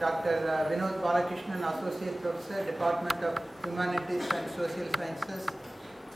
Dr. uh, Vinod Balakrishnan, Associate Professor, Department of Humanities and Social Sciences,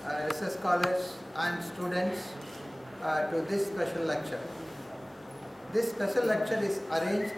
uh, research scholars and students uh, to this special lecture. This special lecture is arranged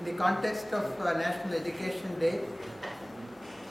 in the context of uh, National Education Day,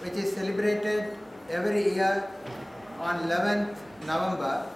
which is celebrated every year on 11th November.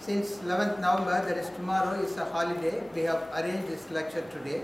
Since 11th November, that is tomorrow, is a holiday, we have arranged this lecture today.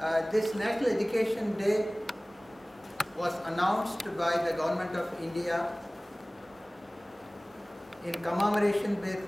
Uh, this National Education Day was announced by the Government of India in commemoration with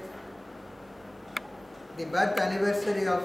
the birth anniversary of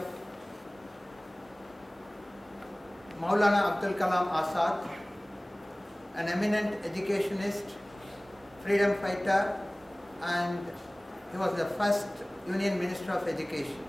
Maulana Abdul Kalam Azad, an eminent educationist, freedom fighter, and he was the first Union Minister of Education.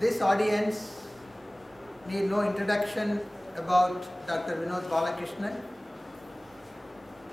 This audience need no introduction about Dr. Vinod Balakrishnan.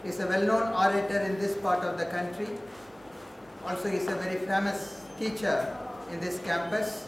He is a well-known orator in this part of the country. Also, he is a very famous teacher in this campus.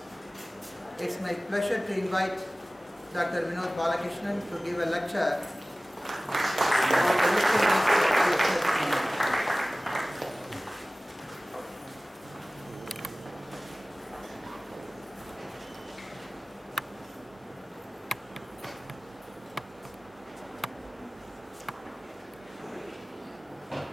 It's my pleasure to invite Dr. Vinod Balakrishnan to give a lecture on the usefulness of research in India.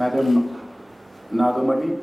Madam Nagamani,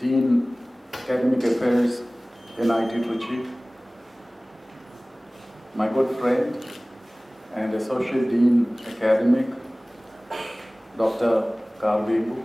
Dean Academic Affairs, NIT Trichy, my good friend and Associate Dean Academic, Dr. Karvebu,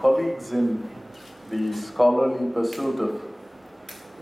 colleagues in the scholarly pursuit of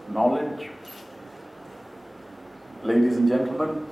knowledge, ladies and gentlemen,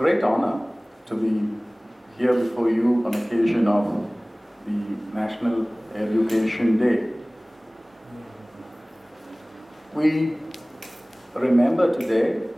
great honor to be here before you on occasion of the National Education Day. We remember today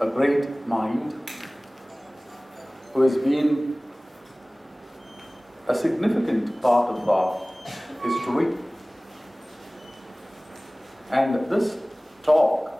a great mind who has been a significant part of our history. And this talk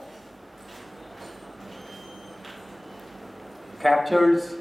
captures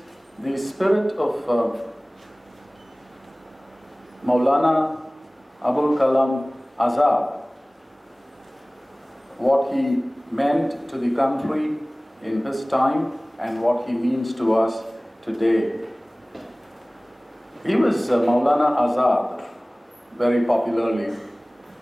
the spirit of uh, Maulana Abul Kalam Azad, what he meant to the country in his time and what he means to us today. He was uh, Maulana Azad, very popularly.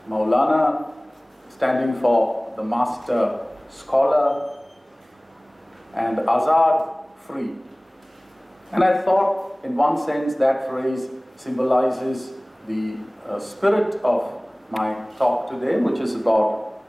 Maulana standing for the master scholar and Azad free. And I thought, in one sense, that phrase symbolizes the uh, spirit of my talk today, which is about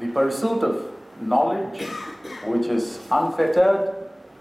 the pursuit of knowledge, which is unfettered,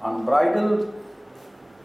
unbridled,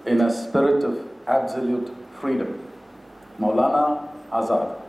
in a spirit of absolute freedom. Maulana Azad.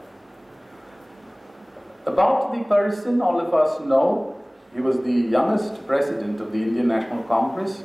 About the person, all of us know he was the youngest president of the Indian National Congress.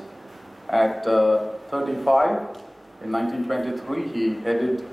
At uh, 35, in 1923, he headed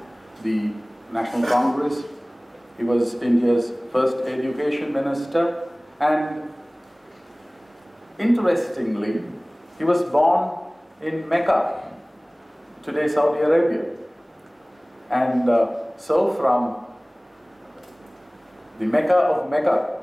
the National Congress. He was India's first education minister, and interestingly, he was born in Mecca, today Saudi Arabia. And uh, so, from the Mecca of Mecca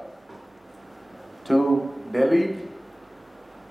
to Delhi,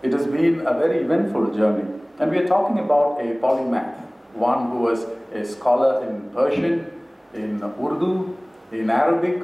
it has been a very eventful journey. And we are talking about a polymath, one who was a scholar in Persian, in Urdu, in Arabic,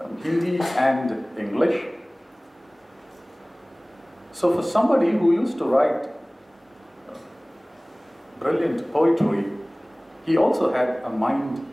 um, Hindi, and English. So, for somebody who used to write uh, brilliant poetry, he also had a mind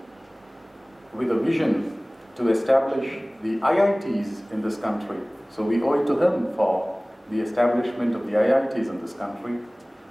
with a vision to establish the IITs in this country. So we owe it to him for the establishment of the IITs in this country.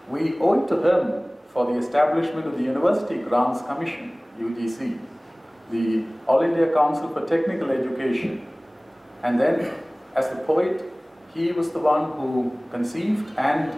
We owe it to him for the establishment of the University Grants Commission, UGC, the All India Council for Technical Education. And then, as the poet, he was the one who conceived and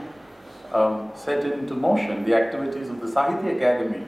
um, set into motion the activities of the Sahitya Academy,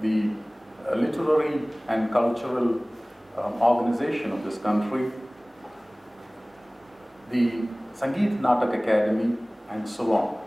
the uh, literary and cultural um, organization of this country, the Sangeet Natak Academy, and so on.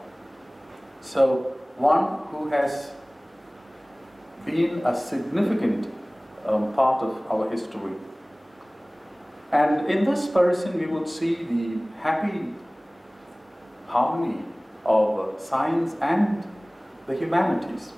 So, one who has been a significant um, part of our history. And in this person, we would see the happy harmony of science and the humanities.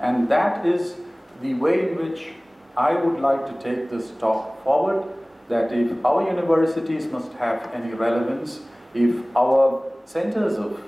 And that is the way in which I would like to take this talk forward that if our universities must have any relevance, if our centers of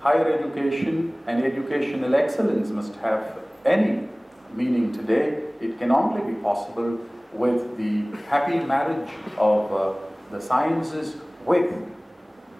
higher education and educational excellence must have any meaning today, it can only be possible with the happy marriage of uh, the sciences with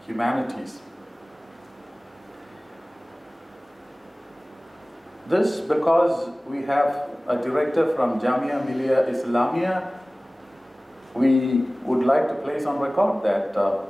humanities. This because we have a director from Jamia Millia Islamia. Like to place on record that uh,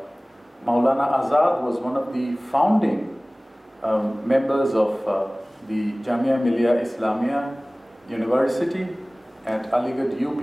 Maulana Azad was one of the founding um, members of uh, the Jamia Millia Islamia University at Aligarh UP.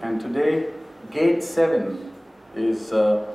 And today, Gate 7 is uh,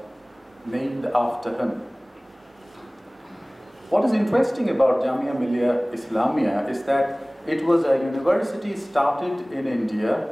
named after him. What is interesting about Jamia Millia Islamia is that it was a university started in India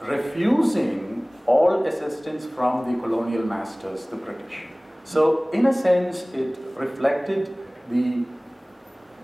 refusing all assistance from the colonial masters, the British. So, in a sense, it reflected the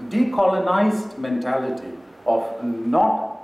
decolonized mentality of not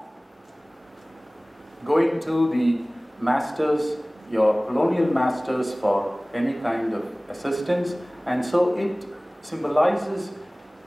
going to the masters, your colonial masters, for any kind of assistance, and so it symbolizes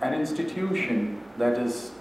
an institution that is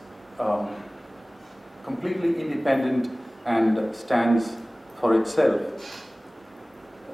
um, completely independent and stands for itself.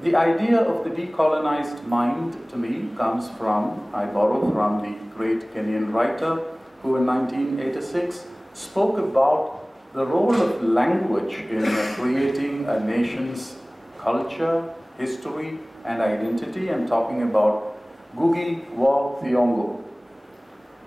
The idea of the decolonized mind to me comes from, I borrow from the great Kenyan writer who in 1986 spoke about the role of language in creating a nation's culture, history, and identity. I'm talking about Ngugi wa Thiong'o.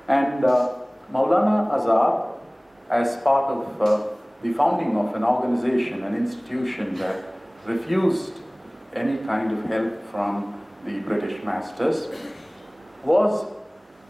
And uh, Maulana Azad, as part of uh, the founding of an organization, an institution that refused any kind of help from the British masters, was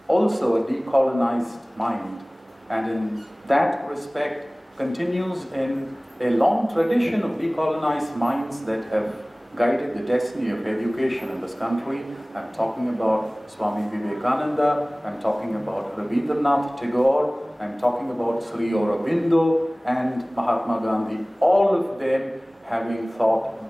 also a decolonized mind. And in that respect, continues in a long tradition of decolonized minds that have guided the destiny of education in this country. I'm talking about Swami Vivekananda, I'm talking about Rabindranath Tagore, I'm talking about Sri Aurobindo and Mahatma Gandhi, all of them having thought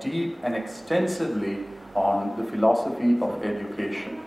deep and extensively on the philosophy of education.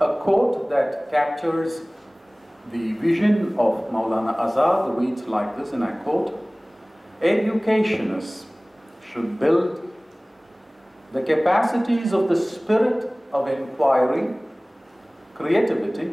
A quote that captures the vision of Maulana Azad reads like this, and I quote Educationists should build the capacities of the spirit of inquiry, creativity,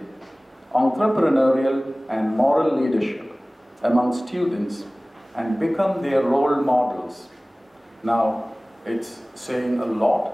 entrepreneurial, and moral leadership among students and become their role models. Now, it's saying a lot.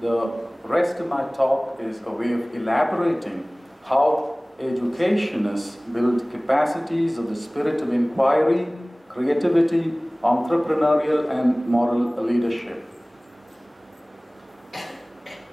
The rest of my talk is a way of elaborating how educationists build capacities of the spirit of inquiry, creativity, entrepreneurial, and moral leadership.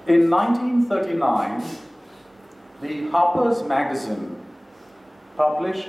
In 1939, the Harper's Magazine published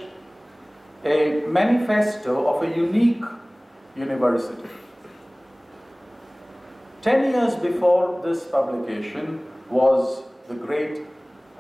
a manifesto of a unique university. Ten years before this publication was the great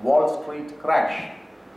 Wall Street crash,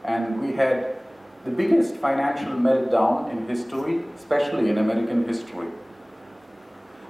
and we had the biggest financial meltdown in history, especially in American history.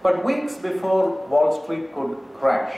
But weeks before Wall Street could crash,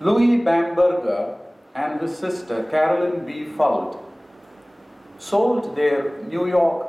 Louis Bamberger and his sister Carolyn B. Fuld sold their New York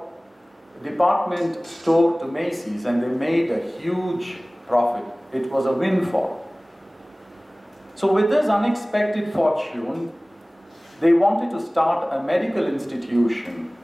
department store to Macy's and they made a huge profit, it was a windfall. So, with this unexpected fortune, they wanted to start a medical institution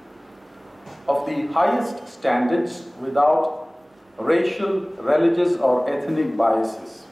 of the highest standards without racial, religious, or ethnic biases.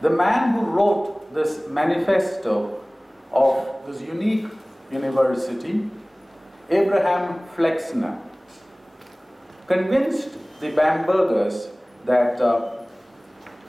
The man who wrote this manifesto of this unique university, Abraham Flexner, convinced the Bambergers that uh,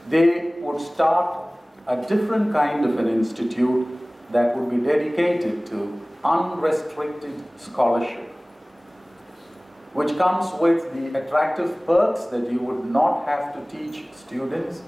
they would start a different kind of an institute that would be dedicated to unrestricted scholarship, which comes with the attractive perks that you would not have to teach students,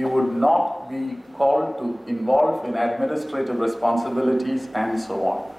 you would not be called to involve in administrative responsibilities, and so on.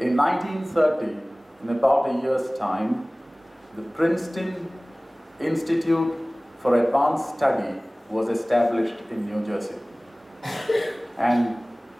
In 1930, in about a year's time, the Princeton Institute for Advanced Study was established in New Jersey. And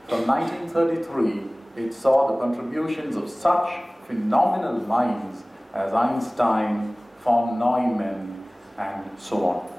from 1933, it saw the contributions of such phenomenal minds as Einstein, von Neumann, and so on.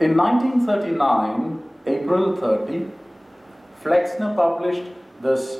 In 1939, April 30, Flexner published this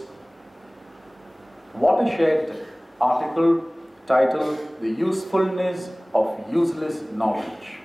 watershed article titled The Usefulness of Useless Knowledge.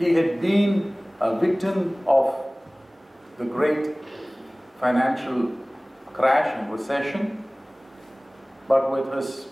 He had been a victim of the great financial crash and recession, but with his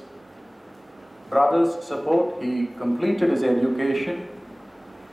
brother's support, he completed his education.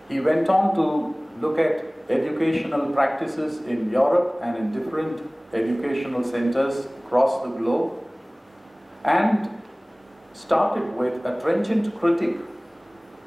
He went on to look at educational practices in Europe and in different educational centers across the globe and started with a trenchant critique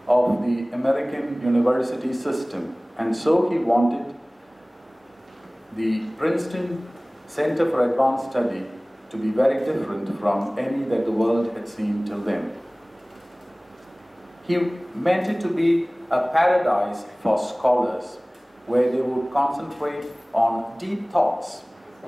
of the American university system. And so he wanted the Princeton Center for Advanced Study to be very different from any that the world had seen till then. He meant it to be a paradise for scholars where they would concentrate on deep thoughts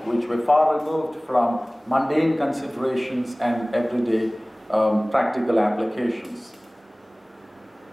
which were far removed from mundane considerations and everyday um, practical applications.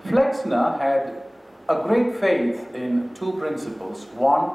Flexner had a great faith in two principles. One,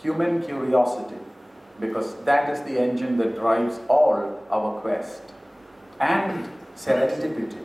human curiosity, because that is the engine that drives all our quest, and serendipity,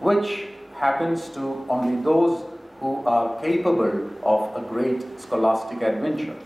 which happens to only those who are capable of a great scholastic adventure.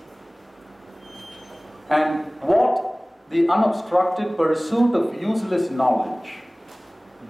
And what the unobstructed pursuit of useless knowledge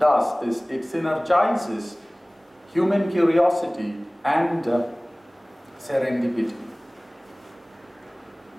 does is it synergizes human curiosity and uh, serendipity.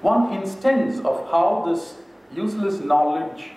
One instance of how this useless knowledge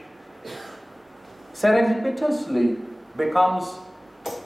serendipitously becomes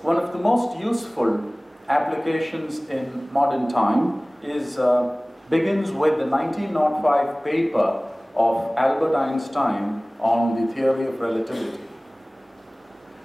one of the most useful applications in modern time is uh, begins with the 1905 paper of Albert Einstein on the theory of relativity.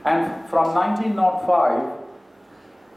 And from 1905,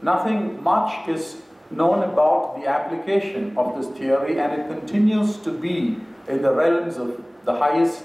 nothing much is known about the application of this theory, and it continues to be in the realms of the highest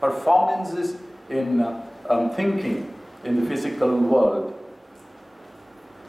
performances in uh, um, thinking in the physical world.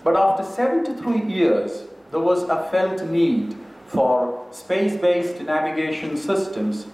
But after 73 years, there was a felt need for space-based navigation systems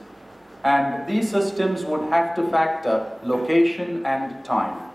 and these systems would have to factor location and time.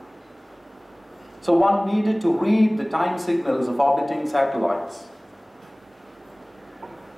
So one needed to read the time signals of orbiting satellites.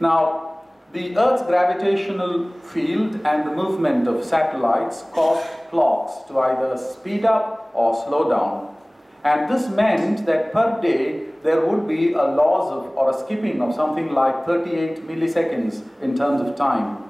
Now, the Earth's gravitational field and the movement of satellites caused clocks to either speed up or slow down. And this meant that per day there would be a loss of or a skipping of something like 38 milliseconds in terms of time.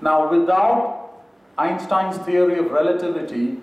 Now, without Einstein's theory of relativity,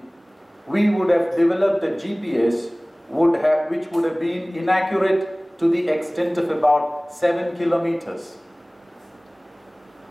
we would have developed a GPS would have, which would have been inaccurate to the extent of about 7 kilometers.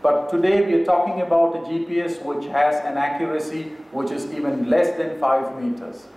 But today we are talking about a GPS which has an accuracy which is even less than 5 meters.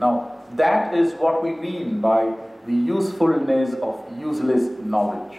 Now, that is what we mean by the usefulness of useless knowledge.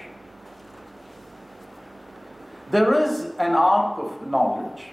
There is an arc of knowledge,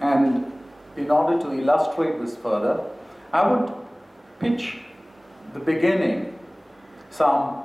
and in order to illustrate this further, I would pitch the beginning some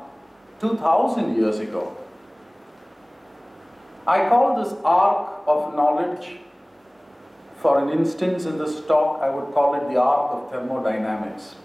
2000 years ago. I call this arc of knowledge, for an instance in this talk, I would call it the arc of thermodynamics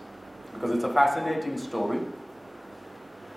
because it's a fascinating story.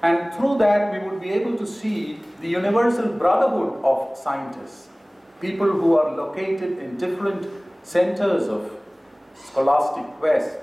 And through that, we would be able to see the universal brotherhood of scientists, people who are located in different centers of scholastic quest,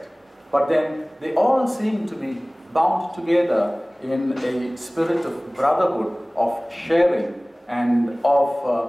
but then they all seem to be bound together in a spirit of brotherhood, of sharing, and of uh,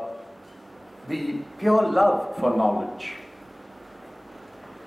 the pure love for knowledge.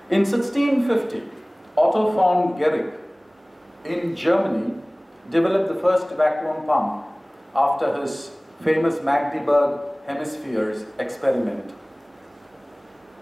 In 1650, Otto von Guericke in Germany developed the first vacuum pump after his famous Magdeburg hemispheres experiment.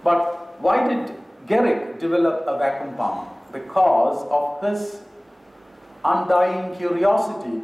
But why did Guericke develop a vacuum pump? Because of his undying curiosity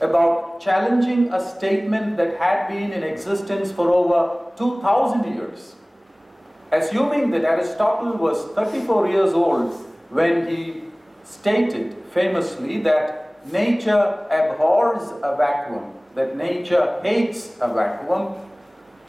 about challenging a statement that had been in existence for over 2000 years. Assuming that Aristotle was 34 years old when he stated famously that nature abhors a vacuum, that nature hates a vacuum,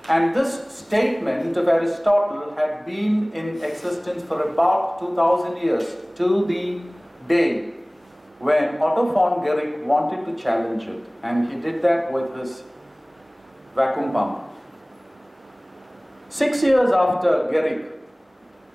and this statement of Aristotle had been in existence for about 2000 years to the day when Otto von Guericke wanted to challenge it, and he did that with his vacuum pump. Six years after Guericke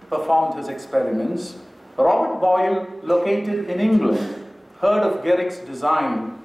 performed his experiments, Robert Boyle, located in England, heard of Guericke's design,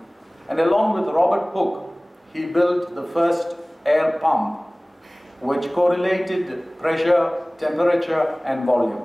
and along with Robert Hooke, he built the first air pump, which correlated pressure, temperature, and volume.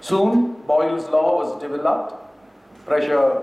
Soon, Boyle's law was developed, pressure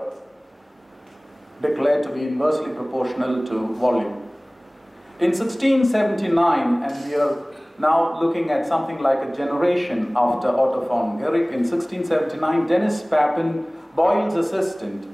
declared to be inversely proportional to volume. In 1679, and we are now looking at something like a generation after Otto von Guericke, in 1679, Denis Papin, Boyle's assistant,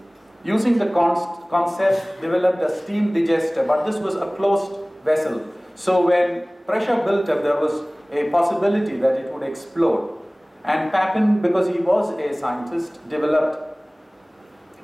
using the concept, developed a steam digester, but this was a closed vessel. So when pressure built up, there was a possibility that it would explode. And Papin, because he was a scientist, developed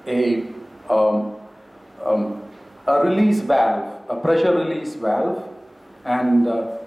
a, um, um, a release valve, a pressure release valve, and uh,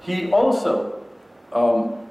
he also um,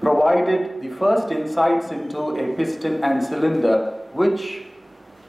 provided the first insights into a piston and cylinder, which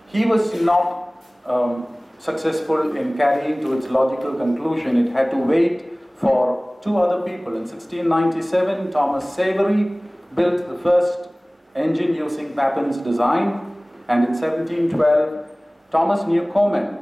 he was not um, successful in carrying to its logical conclusion. It had to wait for two other people. In 1697, Thomas Savery built the first engine using Papin's design, and in 1712, Thomas Newcomen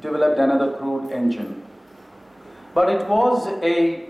developed another crude engine. But it was a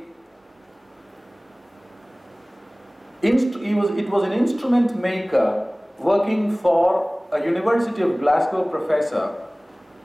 was, it was an instrument maker working for a University of Glasgow professor,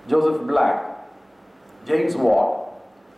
Joseph Black, James Watt,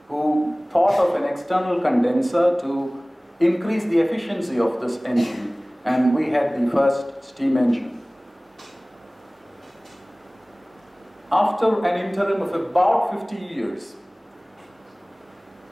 who thought of an external condenser to increase the efficiency of this engine, and we had the first steam engine. After an interim of about 50 years,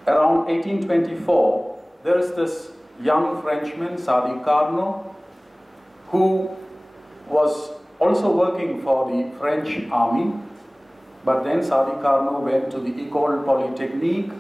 around 1824, there is this young Frenchman, Sadi Carnot, who was also working for the French army. But then Sadi Carnot went to the École Polytechnique,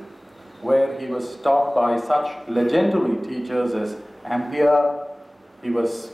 where he was taught by such legendary teachers as Ampere. He was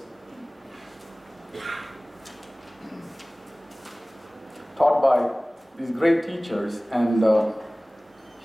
taught by these great teachers, and uh,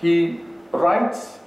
he writes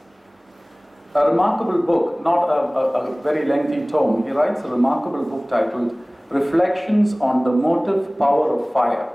a remarkable book, not a, a, a, very lengthy tome. He writes a remarkable book titled Reflections on the Motive Power of Fire,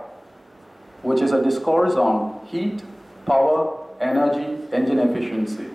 which is a discourse on heat, power, energy, engine efficiency.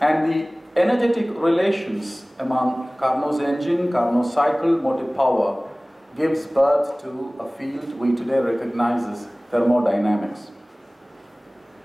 And the energetic relations among Carnot's engine, Carnot's cycle, motive power gives birth to a field we today recognize as thermodynamics.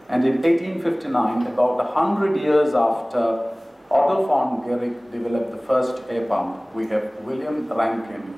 And in 1859, about 100 years after Otto von Guericke developed the first air pump, we have William Rankine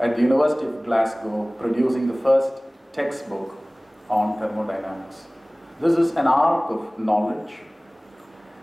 at the University of Glasgow producing the first textbook on thermodynamics. This is an arc of knowledge.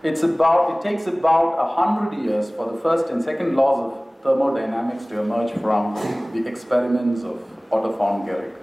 It's about, it takes about a hundred years for the first and second laws of thermodynamics to emerge from the experiments of Otto von Guericke.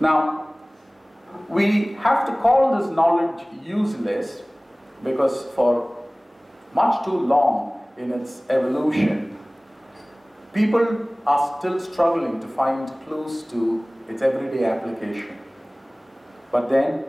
Now, we have to call this knowledge useless because for much too long in its evolution, people are still struggling to find clues to its everyday application. But then,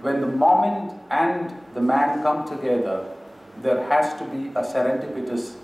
when the moment and the man come together, there has to be a serendipitous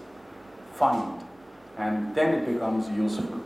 find, and then it becomes useful.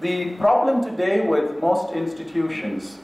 The problem today with most institutions,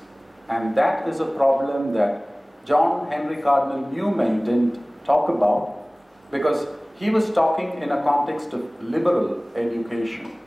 and that is a problem that John Henry Cardinal Newman didn't talk about, because he was talking in a context of liberal education.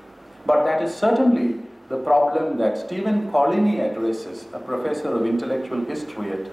But that is certainly the problem that Stephen Collini addresses, a professor of intellectual history at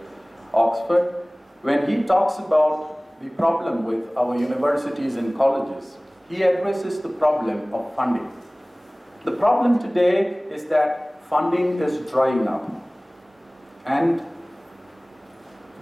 Oxford, when he talks about the problem with our universities and colleges. He addresses the problem of funding. The problem today is that funding is drying up. And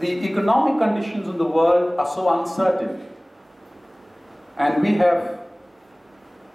the economic conditions in the world are so uncertain. And we have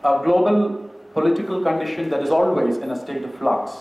a global political condition that is always in a state of flux.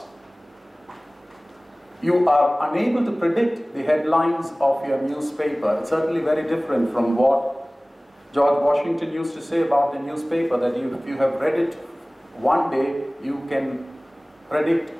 You are unable to predict the headlines of your newspaper. It's certainly very different from what George Washington used to say about the newspaper that you, if you have read it one day, you can predict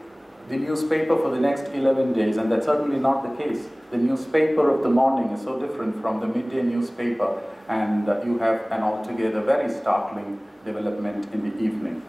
the newspaper for the next 11 days, and that's certainly not the case. The newspaper of the morning is so different from the midday newspaper, and uh, you have an altogether very startling development in the evening.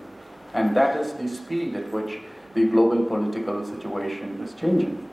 And that is the speed at which the global political situation is changing.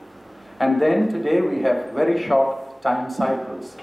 And then today we have very short time cycles.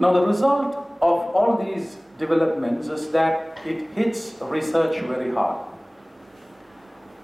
Now, the result of all these developments is that it hits research very hard.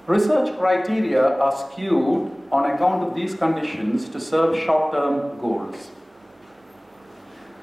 Research criteria are skewed on account of these conditions to serve short term goals.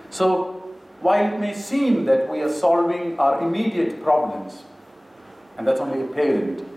So, while it may seem that we are solving our immediate problems, and that's only apparent,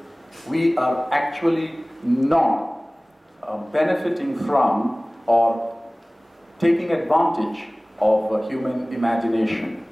we are actually not uh, benefiting from or taking advantage of uh, human imagination.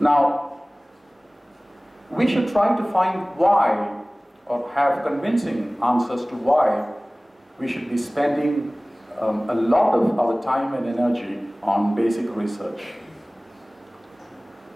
Now, we should try to find why or have convincing answers to why we should be spending um, a lot of our time and energy on basic research.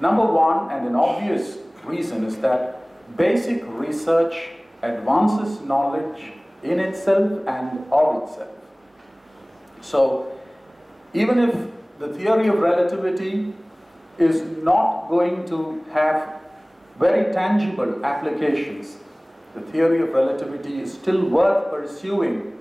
Number one, and an obvious reason, is that basic research advances knowledge in itself and of itself. So, even if the theory of relativity is not going to have very tangible applications, the theory of relativity is still worth pursuing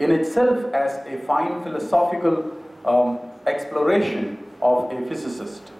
in itself as a fine philosophical um, exploration of a physicist.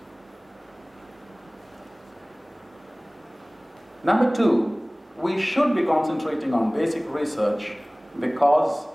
Number two, we should be concentrating on basic research because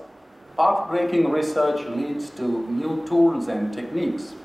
path-breaking research leads to new tools and techniques.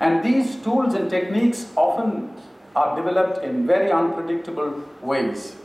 And these tools and techniques often are developed in very unpredictable ways.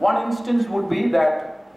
One instance would be that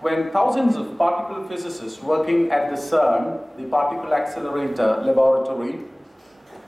when thousands of particle physicists working at the CERN, the Particle Accelerator Laboratory,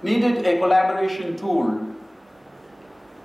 needed a collaboration tool,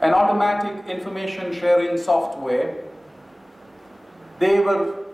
an automatic information sharing software, they were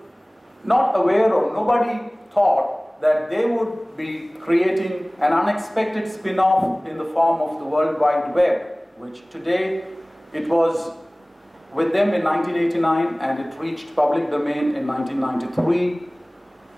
not aware or nobody thought that they would be creating an unexpected spin-off in the form of the World Wide Web, which today it was with them in 1989 and it reached public domain in 1993.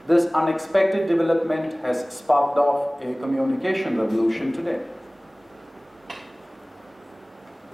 This unexpected development has sparked off a communication revolution today.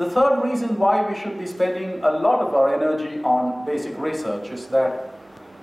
The third reason why we should be spending a lot of our energy on basic research is that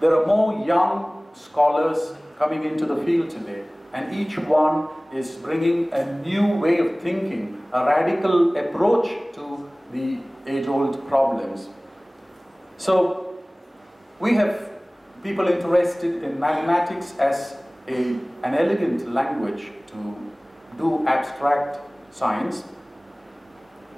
there are more young scholars coming into the field today, and each one is bringing a new way of thinking, a radical approach to the age-old problems. So we have people interested in mathematics as a, an elegant language to do abstract science.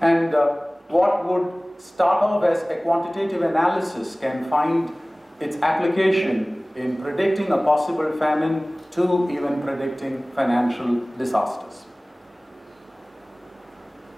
And uh, what would start off as a quantitative analysis can find its application in predicting a possible famine to even predicting financial disasters.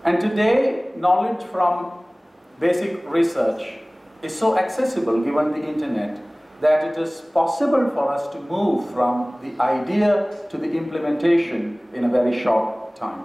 And today, knowledge from basic research is so accessible given the internet that it is possible for us to move from the idea to the implementation in a very short time.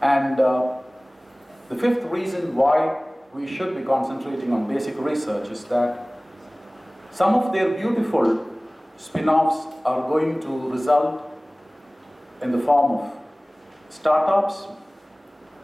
And uh, the fifth reason why we should be concentrating on basic research is that some of their beautiful spin-offs are going to result in the form of startups,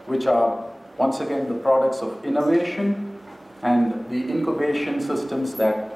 which are once again the products of innovation and the incubation systems that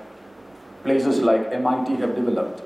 places like MIT have developed.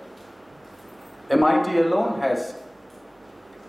MIT alone has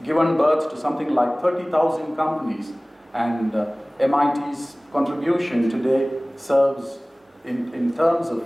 given birth to something like 30,000 companies and uh, MIT's contribution today serves in, in terms of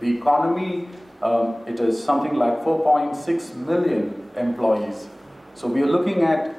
the economy, um, it is something like 4.6 million employees. So we are looking at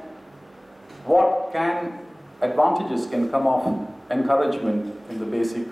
what can advantages can come of encouragement in the basic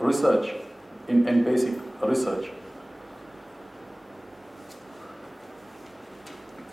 research, in, in basic research.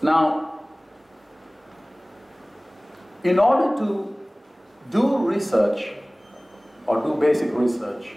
Now, in order to do research or do basic research,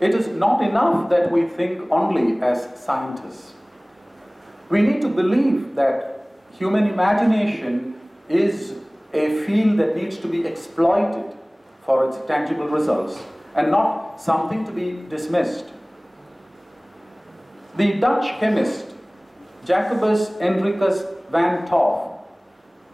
it is not enough that we think only as scientists. We need to believe that human imagination is a field that needs to be exploited for its tangible results and not something to be dismissed. The Dutch chemist Jacobus Hendrikus van 't Hoff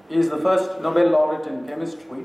is the first Nobel laureate in chemistry.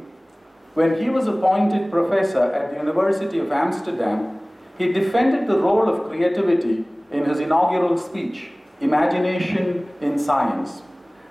When he was appointed professor at the University of Amsterdam, he defended the role of creativity in his inaugural speech, Imagination in Science.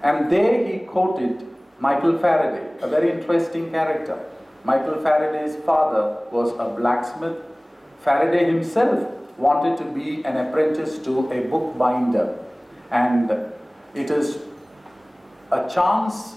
And there he quoted Michael Faraday, a very interesting character. Michael Faraday's father was a blacksmith. Faraday himself wanted to be an apprentice to a bookbinder. And it is a chance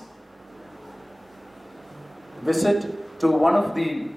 visit to one of the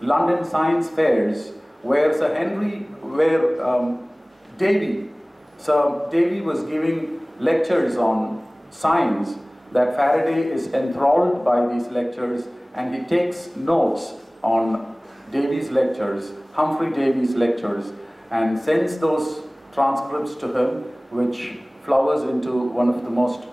London science fairs where Sir Henry, where um, Davy, Sir Davy was giving lectures on science that Faraday is enthralled by these lectures and he takes notes on Davy's lectures, Humphrey Davy's lectures, and sends those transcripts to him, which flowers into one of the most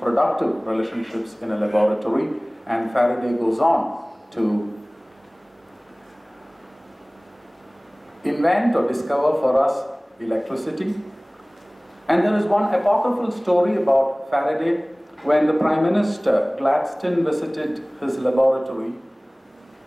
productive relationships in a laboratory. And Faraday goes on to invent or discover for us electricity. And there is one apocryphal story about Faraday when the Prime Minister Gladstone visited his laboratory.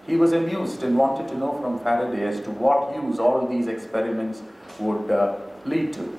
He was amused and wanted to know from Faraday as to what use all these experiments would uh, lead to.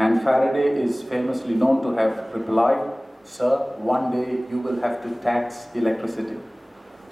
And Faraday is famously known to have replied, Sir, one day you will have to tax electricity.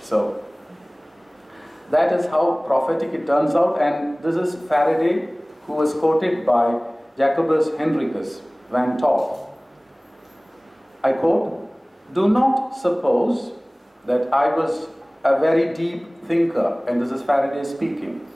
So, that is how prophetic it turns out, and this is Faraday who was quoted by Jacobus Hendrikus van 't Hoff. I quote, Do not suppose that I was a very deep thinker, and this is Faraday speaking,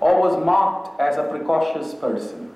or was marked as a precocious person.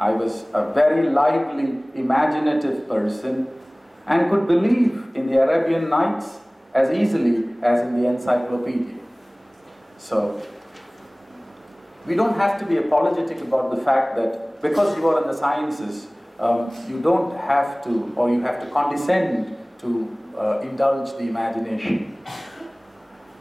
I was a very lively, imaginative person and could believe in the Arabian Nights as easily as in the encyclopedia. So, we don't have to be apologetic about the fact that because you are in the sciences, um, you don't have to, or you have to condescend to uh, indulge the imagination.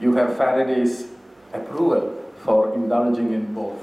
You have Faraday's approval for indulging in both.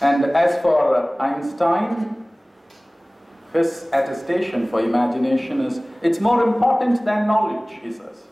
And as for Einstein, his attestation for imagination is it's more important than knowledge, he says.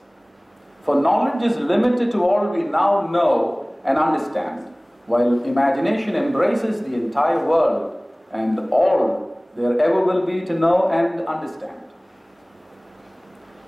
For knowledge is limited to all we now know and understand, while imagination embraces the entire world and all there ever will be to know and understand.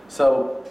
So,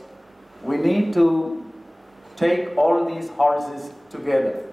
we need to take all these horses together.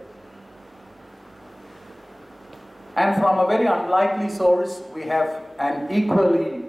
And from a very unlikely source, we have an equally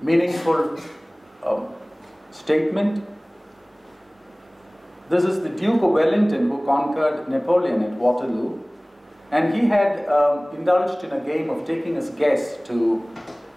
meaningful um, statement This is the Duke of Wellington who conquered Napoleon at Waterloo. And he had um, indulged in a game of taking his guests to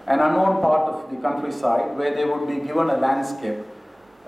an unknown part of the countryside where they would be given a landscape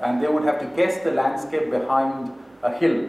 and they would have to guess the landscape behind a hill.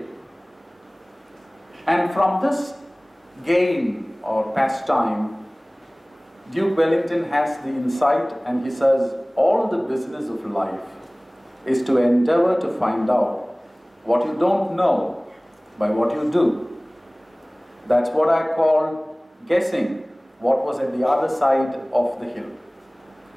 And from this game or pastime, Duke Wellington has the insight and he says, All the business of life is to endeavor to find out what you don't know by what you do. That's what I call guessing what was at the other side of the hill.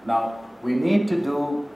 Now, we need to do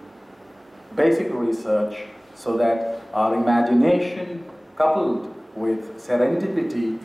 basic research so that our imagination coupled with serendipity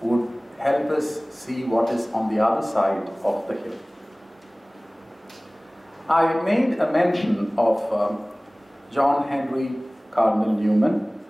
would help us see what is on the other side of the hill. I made a mention of um, John Henry Cardinal Newman.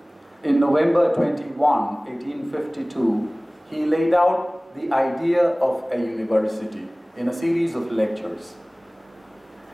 In November 21, 1852, he laid out the idea of a university in a series of lectures.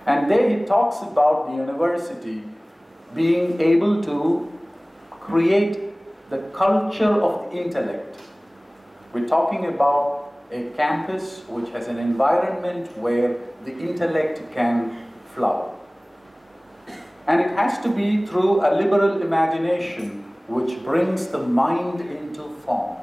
And there he talks about the university being able to create the culture of the intellect. We're talking about a campus which has an environment where the intellect can flower. And it has to be through a liberal imagination which brings the mind into form.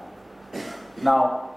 Now,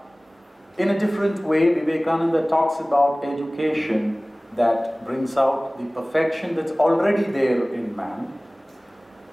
in a different way, Vivekananda talks about education that brings out the perfection that's already there in man.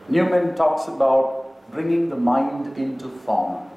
Newman talks about bringing the mind into form.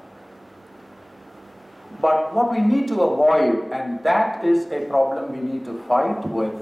But what we need to avoid, and that is a problem we need to fight with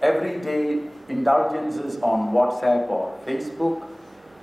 everyday indulgences on WhatsApp or Facebook,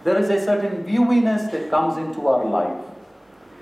there is a certain viewiness that comes into our life,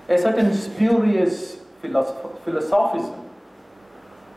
a certain spurious philosoph- philosophism,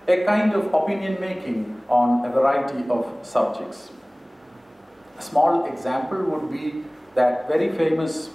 a kind of opinion making on a variety of subjects. A small example would be that very famous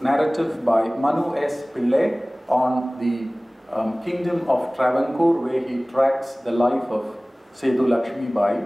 narrative by Manu S. Pillai on the um, kingdom of Travancore, where he tracks the life of Sethu Lakshmi Bai.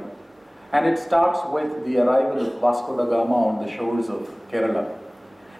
And it starts with the arrival of Vasco da Gama on the shores of Kerala.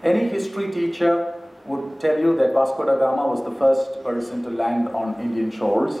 Any history teacher would tell you that Vasco da Gama was the first person to land on Indian shores,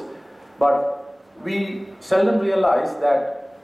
but we seldom realize that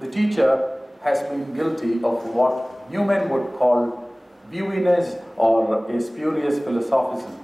the teacher has been guilty of what Newman would call viewiness or a spurious philosophism.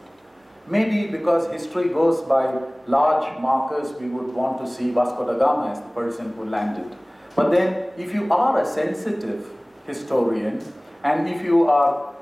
Maybe because history goes by large markers, we would want to see Vasco da Gama as the person who landed. But then, if you are a sensitive historian, and if you are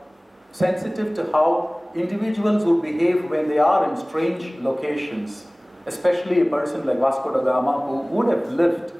sensitive to how individuals would behave when they are in strange locations, especially a person like Vasco da Gama who would have lived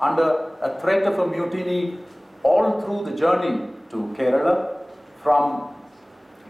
under a threat of a mutiny all through the journey to Kerala from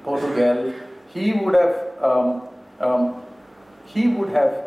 Portugal, he would have um, um, he would have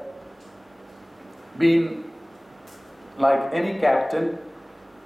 been like any captain,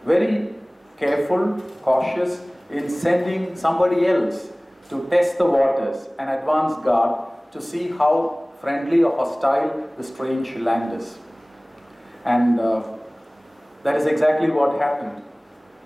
very careful, cautious in sending somebody else to test the waters, an advance guard, to see how friendly or hostile the strange land is. And uh, that is exactly what happened.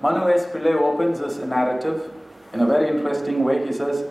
Manu S. Pillai opens this narrative in a very interesting way. He says,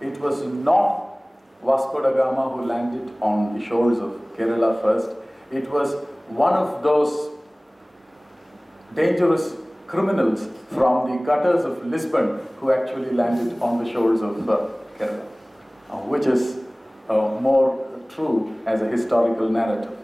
It was not Vasco da Gama who landed on the shores of Kerala first, it was one of those dangerous criminals from the gutters of Lisbon who actually landed on the shores of uh, Kerala, uh, which is uh, more true as a historical narrative.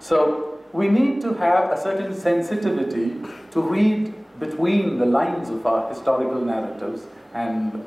So we need to have a certain sensitivity to read between the lines of our historical narratives and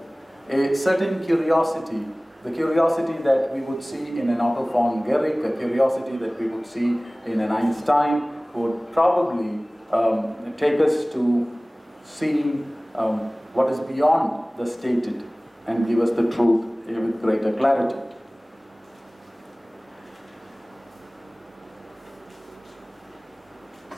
a certain curiosity, the curiosity that we would see in an Otto von Guericke, a curiosity that we would see in an Einstein, would probably um, take us to seeing um, what is beyond the stated and give us the truth with greater clarity.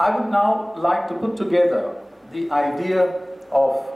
I would now like to put together the idea of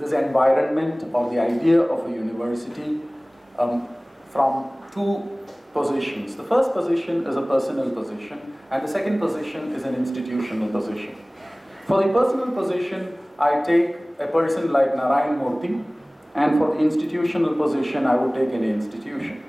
this environment or the idea of a university um, from two positions. The first position is a personal position, and the second position is an institutional position. For the personal position, I take a person like Narayan Murthy, and for the institutional position, I would take any institution.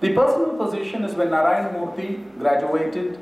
The personal position is when Narayan Murthy graduated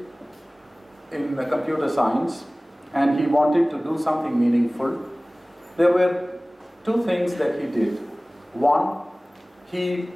in computer science and he wanted to do something meaningful. There were two things that he did. One, he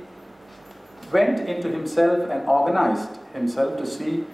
went into himself and organized himself to see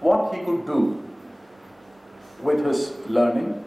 what he could do with his learning.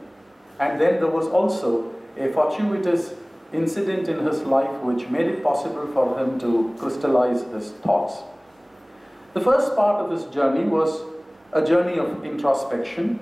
And then there was also a fortuitous incident in his life which made it possible for him to crystallize his thoughts. The first part of his journey was a journey of introspection.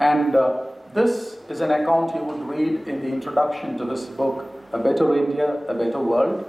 And uh, this is an account you would read in the introduction to this book, A Better India, A Better World.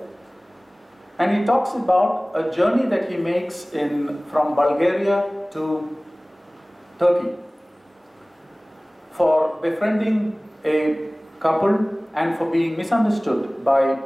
And he talks about a journey that he makes in, from Bulgaria to Turkey for befriending a couple and for being misunderstood by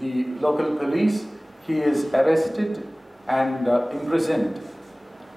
the local police. He is arrested and uh, imprisoned.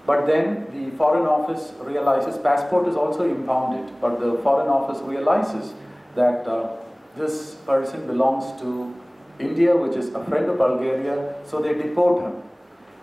But then the foreign office realizes, passport is also impounded, but the foreign office realizes that uh, this person belongs to India, which is a friend of Bulgaria, so they deport him.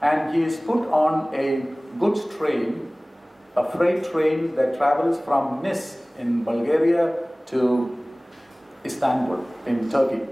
And he is put on a goods train, a freight train that travels from Nis in Bulgaria to Istanbul in Turkey.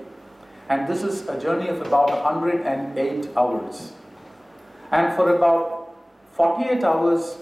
And this is a journey of about 108 hours. And for about 48 hours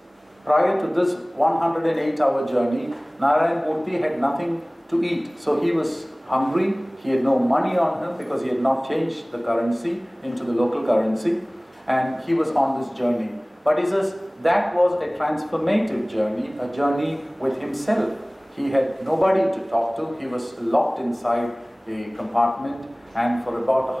prior to this 108 hour journey, Narayan Murthy had nothing to eat. So he was hungry, he had no money on him because he had not changed the currency into the local currency, and he was on this journey. But he says that was a transformative journey, a journey with himself. He had nobody to talk to, he was locked inside a compartment, and for about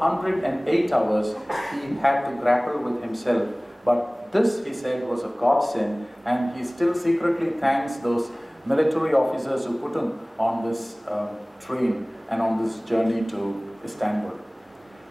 108 hours he had to grapple with himself. But this, he said, was a godsend, and he still secretly thanks those military officers who put him on this um, train and on this journey to Istanbul.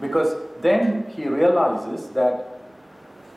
Because then he realizes that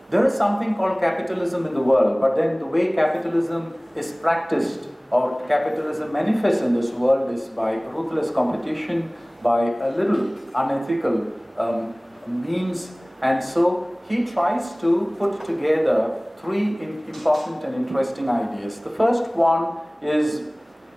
there is something called capitalism in the world, but then the way capitalism is practiced or capitalism manifests in this world is by ruthless competition, by a little unethical um, means, and so he tries to put together three important and interesting ideas. The first one is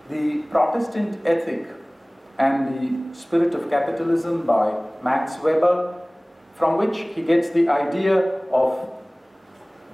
the Protestant ethic and the spirit of capitalism by Max Weber, from which he gets the idea of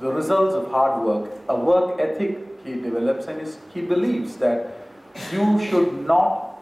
the results of hard work, a work ethic he develops, and he believes that you should not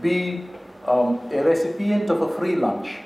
be um, a recipient of a free lunch.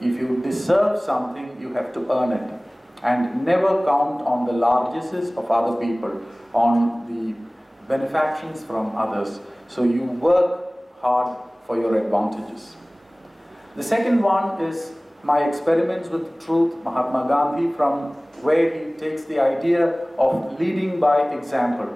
If you deserve something, you have to earn it. And never count on the largesses of other people, on the benefactions from others. So you work hard for your advantages. The second one is my experiments with truth, Mahatma Gandhi, from where he takes the idea of leading by example.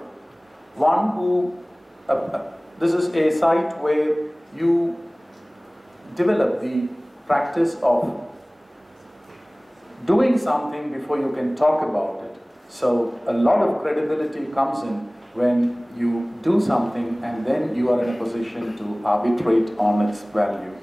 One who, uh, uh, this is a site where you develop the practice of doing something before you can talk about it. So a lot of credibility comes in when you do something and then you are in a position to arbitrate on its value.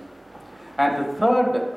And the third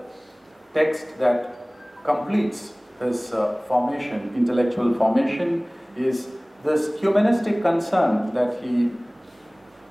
text that completes his uh, formation, intellectual formation, is this humanistic concern that he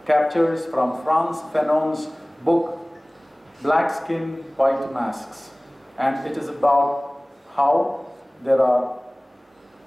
captures from Frantz Fanon's book Black Skin, White Masks. And it is about how there are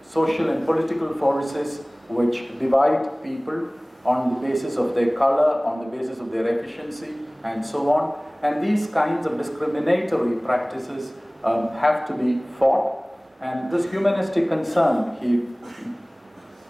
social and political forces which divide people on the basis of their color, on the basis of their efficiency, and so on. And these kinds of discriminatory practices um, have to be fought. And this humanistic concern he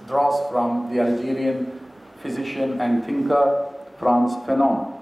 draws from the Algerian physician and thinker Frantz Fanon.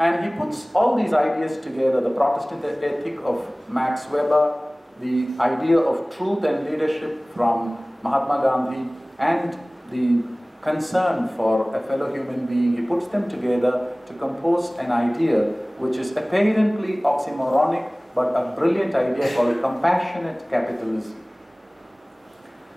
And he puts all these ideas together the Protestant ethic of Max Weber, the idea of truth and leadership from Mahatma Gandhi, and the concern for a fellow human being. He puts them together to compose an idea which is apparently oxymoronic but a brilliant idea called compassionate capitalism.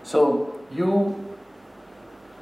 So you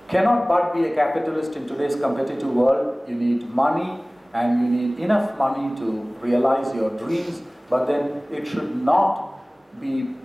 cannot but be a capitalist in today's competitive world. You need money and you need enough money to realize your dreams, but then it should not be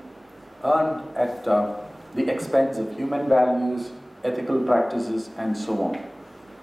earned at uh, the expense of human values, ethical practices, and so on.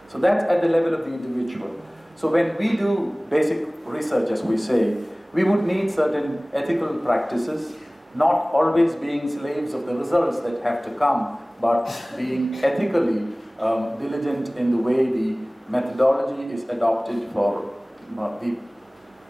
So that's at the level of the individual. So when we do basic research, as we say, we would need certain ethical practices, not always being slaves of the results that have to come, but being ethically um, diligent in the way the methodology is adopted for the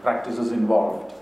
practices involved.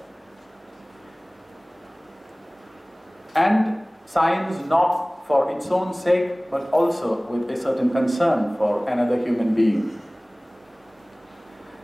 And science not for its own sake, but also with a certain concern for another human being.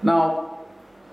Now,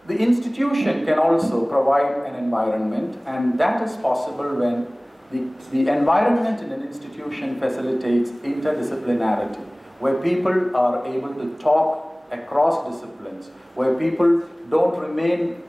the institution can also provide an environment, and that is possible when the, the environment in an institution facilitates interdisciplinarity, where people are able to talk across disciplines, where people don't remain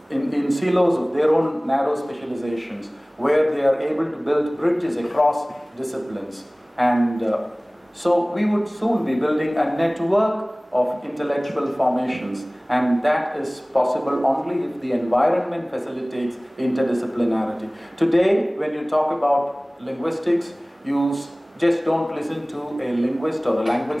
in, in silos of their own narrow specializations, where they are able to build bridges across disciplines. And uh, so we would soon be building a network of intellectual formations and that is possible only if the environment facilitates interdisciplinarity. Today when you talk about linguistics, you just don't listen to a linguist or a language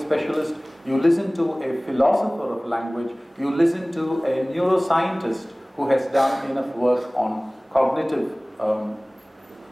specialist, you listen to a philosopher of language, you listen to a neuroscientist who has done enough work on cognitive um,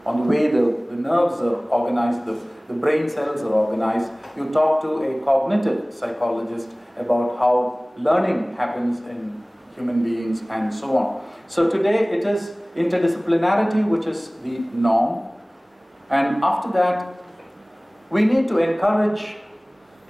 on the way the, the nerves are organized, the, the brain cells are organized. You talk to a cognitive psychologist about how learning happens in human beings and so on. So today it is interdisciplinarity which is the norm. And after that, we need to encourage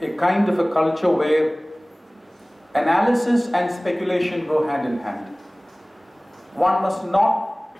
a kind of a culture where analysis and speculation go hand in hand. One must not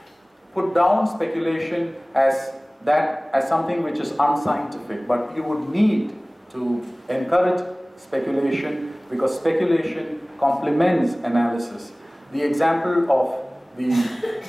put down speculation as that as something which is unscientific, but you would need to encourage speculation because speculation complements analysis. The example of the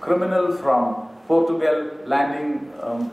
criminal from Portugal landing um,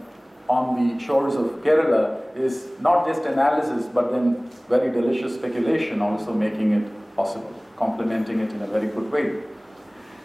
on the shores of Kerala is not just analysis but then very delicious speculation also making it possible, complementing it in a very good way.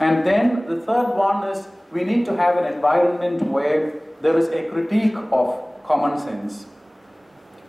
And then the third one is we need to have an environment where there is a critique of common sense.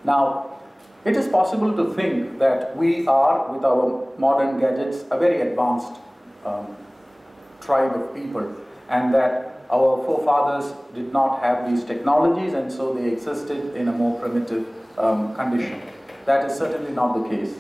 Now, it is possible to think that we are, with our modern gadgets, a very advanced um, tribe of people, and that our forefathers did not have these technologies, and so they existed in a more primitive um, condition. That is certainly not the case.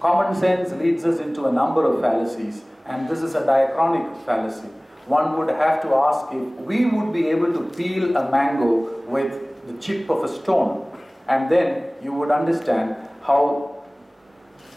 Common sense leads us into a number of fallacies, and this is a diachronic fallacy one would have to ask if we would be able to peel a mango with the chip of a stone and then you would understand how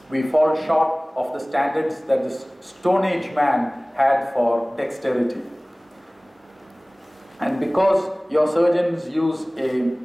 we fall short of the standards that the Stone Age man had for dexterity. And because your surgeons use a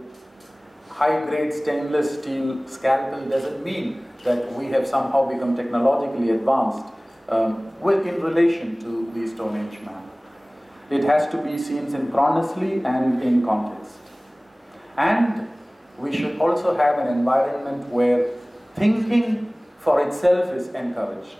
high grade stainless steel scalpel doesn't mean that we have somehow become technologically advanced um, with, in relation to the Stone Age man. It has to be seen synchronously and in context. And we should also have an environment where thinking for itself is encouraged.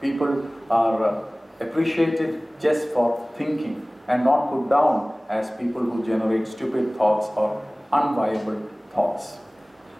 People are uh, appreciated just for thinking and not put down as people who generate stupid thoughts or unviable thoughts.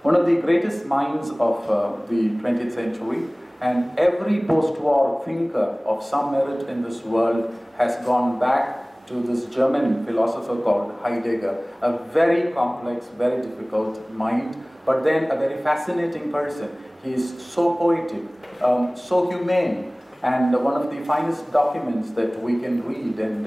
One of the greatest minds of uh, the 20th century and every post-war thinker of some merit in this world has gone back to this German philosopher called Heidegger, a very complex, very difficult mind, but then a very fascinating person. He is so poetic, um, so humane, and one of the finest documents that we can read and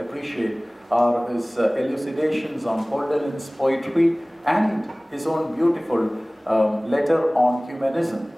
appreciate are his uh, elucidations on Hölderlin's poetry and his own beautiful um, letter on humanism.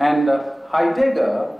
And uh, Heidegger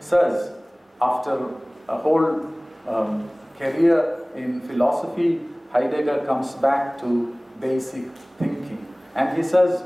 says, after a whole um, career in philosophy, Heidegger comes back to basic thinking. And he says,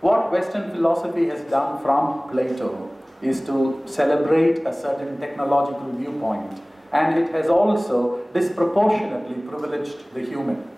what Western philosophy has done from Plato is to celebrate a certain technological viewpoint. And it has also disproportionately privileged the human.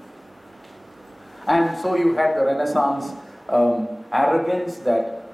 And so you had the Renaissance um, arrogance that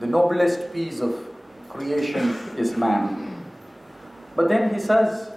the noblest piece of creation is man. But then he says,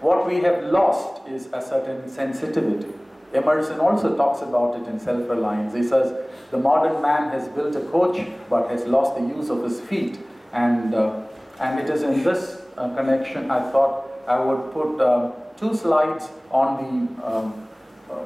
what we have lost is a certain sensitivity. Emerson also talks about it in Self Reliance. He says, the modern man has built a coach but has lost the use of his feet. And, uh, and it is in this uh, connection I thought I would put uh, two slides on the um, uh,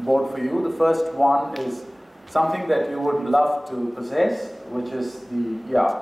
board for you. The first one is something that you would love to possess, which is the, yeah,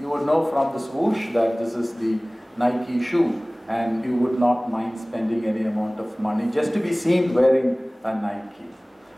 you would know from the swoosh that this is the Nike shoe and you would not mind spending any amount of money just to be seen wearing a Nike.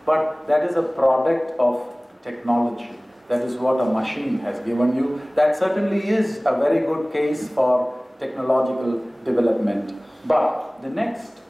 But that is a product of technology. That is what a machine has given you. That certainly is a very good case for technological development. But the next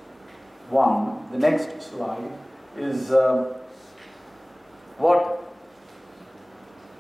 one, the next slide, is uh, what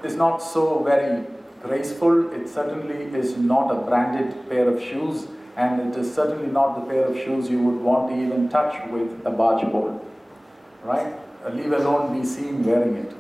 is not so very graceful. It certainly is not a branded pair of shoes, and it is certainly not the pair of shoes you would want to even touch with a barge pole, right? Uh, leave alone be seen wearing it.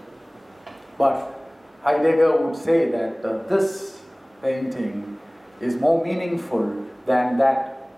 But Heidegger would say that uh, this painting is more meaningful than that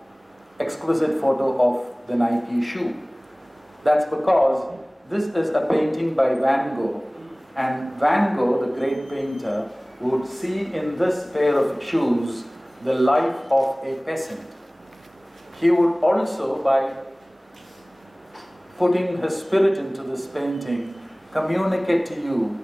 exquisite photo of the Nike shoe. That's because this is a painting by Van Gogh, and Van Gogh, the great painter, would see in this pair of shoes the life of a peasant. He would also, by putting his spirit into this painting, communicate to you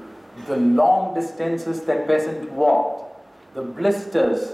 the long distances that peasant walked, the blisters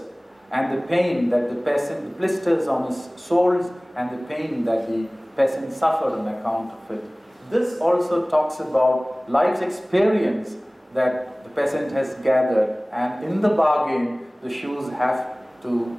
and the pain that the peasant, the blisters on his soles and the pain that the peasant suffered on account of it. This also talks about life's experience that the peasant has gathered, and in the bargain, the shoes have to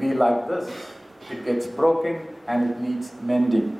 be like this. It gets broken and it needs mending.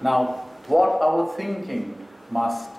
Now, what our thinking must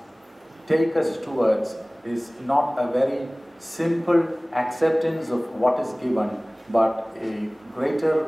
take us towards is not a very simple acceptance of what is given, but a greater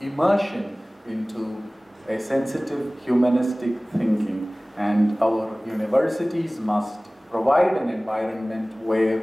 immersion into a sensitive humanistic thinking. And our universities must provide an environment where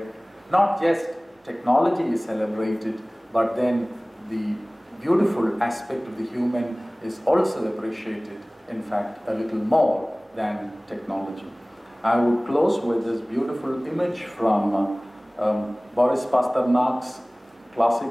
not just technology is celebrated, but then the beautiful aspect of the human is also appreciated, in fact, a little more than technology. I would close with this beautiful image from uh, um, Boris Pasternak's classic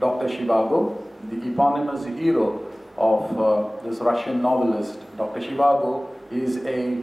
Dr. Zhivago, the eponymous hero of uh, this Russian novelist. Dr. Zhivago is a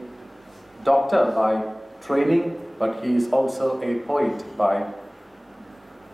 doctor by training, but he is also a poet by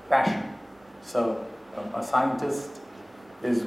passion. So um, a scientist is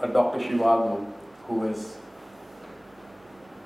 a Dr. Zhivago who is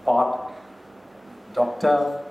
part doctor,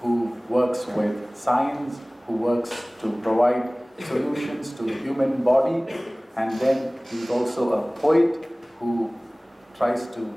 who works with science, who works to provide solutions to the human body, and then he's also a poet who tries to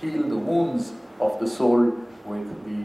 heal the wounds of the soul with the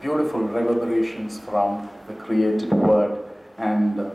beautiful reverberations from the created word. And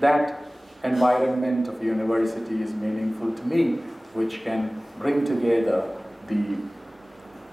that environment of university is meaningful to me, which can bring together the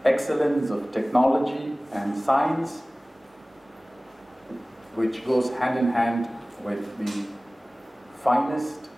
excellence of technology and science, which goes hand in hand with the finest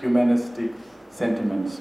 humanistic sentiments.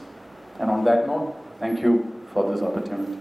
And on that note, thank you for this opportunity.